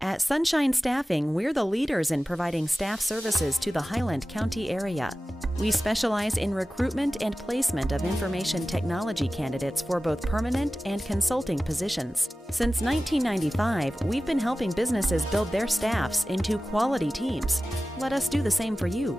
At Sunshine Staffing, we're the leaders in providing staff services to the Highland County area. We specialize in recruitment and placement of information technology candidates for both permanent and consulting positions. Since 1995, we've been helping businesses build their staffs into quality teams. Let us do the same for you.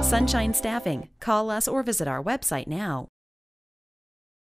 Sunshine Staffing. Call us or visit our website now.